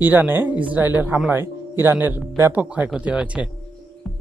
ইরানে ইসরায়েলের হামলায় ইরানের ব্যাপক ক্ষয়ক্ষতি হয়েছে।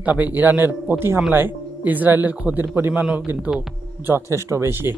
তবে ইরানের প্রতি হামলায় ইসরায়েলের ক্ষতির পরিমাণও কিন্তু যথেষ্ট বেশি।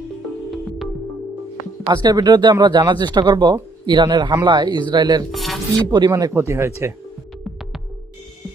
আজকের ভিডিওতে আমরা জানার চেষ্টা করব, ইরানের হামলায় ইসরায়েলের কী পরিমাণে ক্ষতি হয়েছে।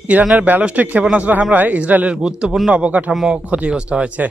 ইরানের ব্যালিস্টিক ক্ষেপণাস্ত্র হামলায় ইসরায়েলের গুরুত্বপূর্ণ অবকাঠামো ক্ষতিগ্রস্ত হয়েছে।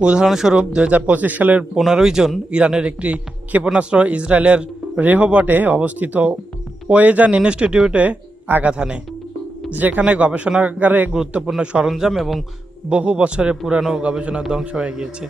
উদাহরণস্বরূপ, দুই হাজার পঁচিশ সালের পনেরোই জুন ইরানের একটি ক্ষেপণাস্ত্র ইসরায়েলের রেহবটে অবস্থিত ওয়েজান ইনস্টিটিউটে আঘাত হানে, যেখানে গবেষণাগারে গুরুত্বপূর্ণ সরঞ্জাম এবং বহু বছরের পুরানো গবেষণা ধ্বংস হয়ে গিয়েছে।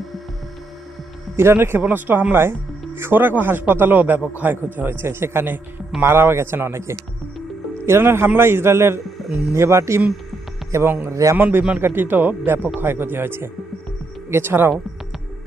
ইরানের ক্ষেপণাস্ত্র হামলায় সোরাকো হাসপাতালেও ব্যাপক ক্ষয়ক্ষতি হয়েছে, সেখানে মারাও গেছেন অনেকে। ইরানের হামলায় ইসরায়েলের নেভাটিম এবং র্যামন বিমানঘাটিতেও ব্যাপক ক্ষয়ক্ষতি হয়েছে। এছাড়াও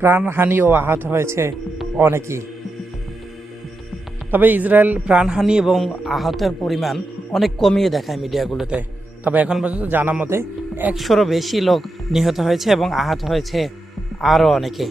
প্রাণহানি ও আহত হয়েছে অনেকেই। তবে ইসরায়েল প্রাণহানি এবং আহতের পরিমাণ অনেক কমিয়ে দেখায় মিডিয়াগুলোতে। তবে এখন পর্যন্ত জানা মতে একশোরও বেশি লোক নিহত হয়েছে এবং আহত হয়েছে আরও অনেকে।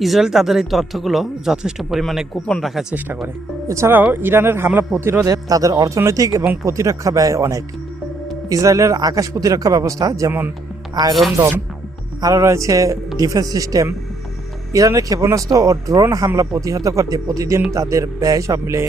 ইসরায়েল তাদের এই তথ্যগুলো যথেষ্ট পরিমাণে গোপন রাখার চেষ্টা করে। এছাড়াও ইরানের হামলা প্রতিরোধে তাদের অর্থনৈতিক এবং প্রতিরক্ষা ব্যয় অনেক। ইসরায়েলের আকাশ প্রতিরক্ষা ব্যবস্থা, যেমন আয়রন ডম, আরও রয়েছে ডিফেন্স সিস্টেম ইরানের ক্ষেপণাস্ত্র ও ড্রোন হামলা প্রতিহত করতে প্রতিদিন তাদের ব্যয় সব মিলে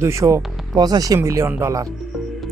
দুশো পঁচাশি মিলিয়ন ডলার।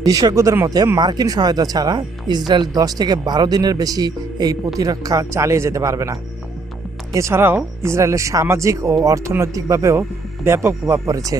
বিশেষজ্ঞদের মতে, মার্কিন সহায়তা ছাড়া ইসরায়েল দশ থেকে বারো দিনের বেশি এই প্রতিরক্ষা চালিয়ে যেতে পারবে না। এছাড়াও, ইসরায়েলের সামাজিক ও অর্থনৈতিকভাবেও ব্যাপক প্রভাব পড়েছে।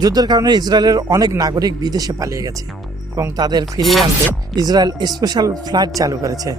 যুদ্ধের কারণে ইসরায়েলের অনেক নাগরিক বিদেশে পালিয়ে গেছে এবং তাদের ফিরিয়ে আনতে ইসরায়েল স্পেশাল ফ্লাইট চালু করেছে।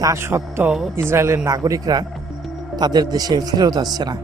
তা সত্ত্বেও, ইসরায়েলের নাগরিকরা তাদের দেশে ফেরত আসছে না।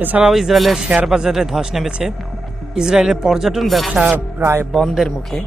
এছাড়াও ইসরায়েলের শেয়ার বাজারে ধস নেমেছে। ইসরায়েলের পর্যটন ব্যবসা প্রায় বন্ধের মুখে।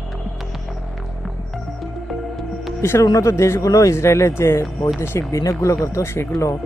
বিশ্বের উন্নত দেশগুলো ইসরায়েলের যে বৈদেশিক বিনিয়োগগুলো করতো, সেগুলো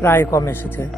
প্রায় কমে এসেছে।